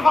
Nie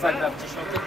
zagra w dziesiątych,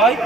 Oj!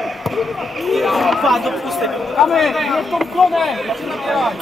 Dwa do pustej. Kamy, nie w tą stronę! Macie nabierać!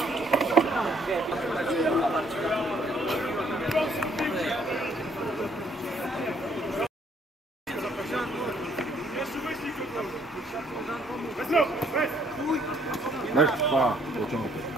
Weź trwa początek. Tam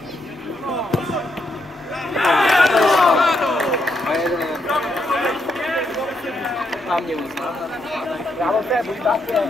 nie uzna. Brawo, Sebuś, takie!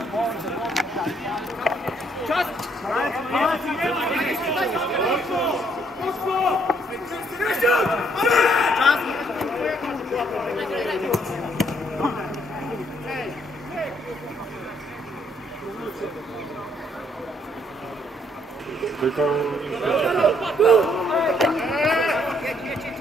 Tylko...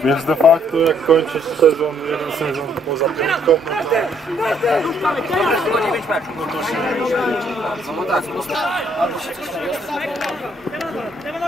Więc de facto jak kończysz sezon, jeden sezon poza piątką, no to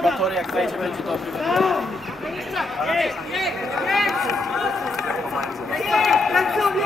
Tylko 9 meczów.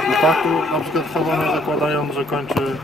No tak, na przykład Hawana zakładają, że kończy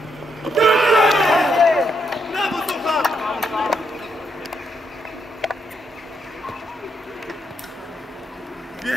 Nie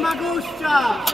ma gościa!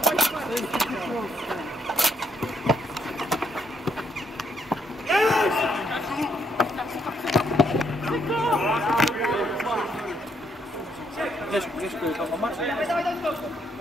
Wiesz, wiesz, który to ma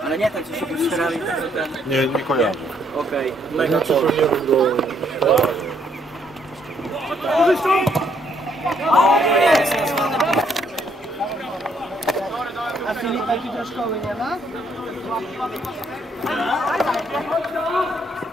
Ale nie tak, co się wystrzelali, tylko ten... Nie, nie kojarzę. Okej, mega Znaczy to. powinienem go... O, jest. A Filipa do szkoły nie ma?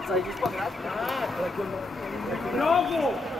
Co, idziesz pograć?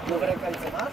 Nowe rękawice masz?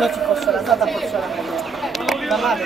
Kto ci postrzela? Zada postrzela mnie. Na matę.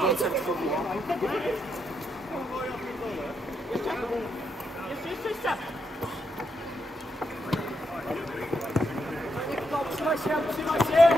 Koncert w ogóle. Trzymaj się, trzymaj się!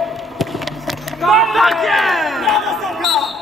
Kontakcie! Brawo, Soka!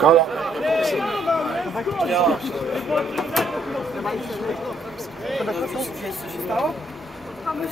Kala. Wiesz, co się stało?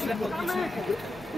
Źle podliczył.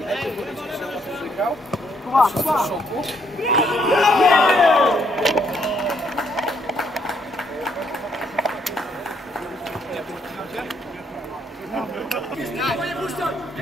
Lepiej powiedzieć, że to wygrał. Kuba, W szoku.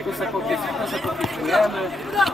Tylko se popiec- tylko se tak.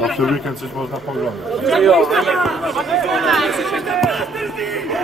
Na w weekend coś można poglądać. Jo,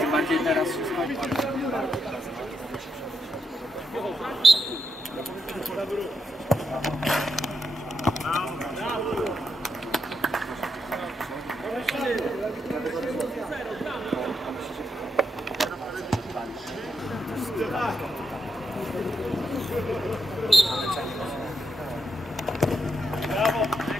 Tym bardziej teraz wszystko. Sam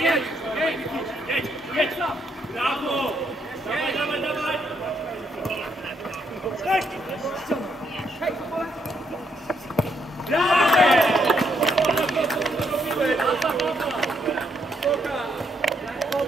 jedź, jedź, jedź, brawo! Dawaj, dawaj, dawaj! Skaj! Kurwa, już na pomocy! Brawo,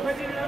Maciej!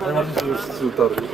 Ja mam że już z utarli.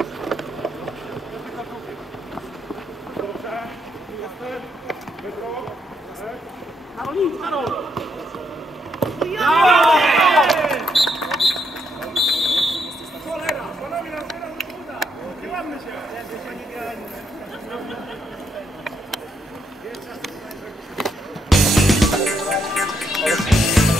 Sytuacja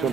się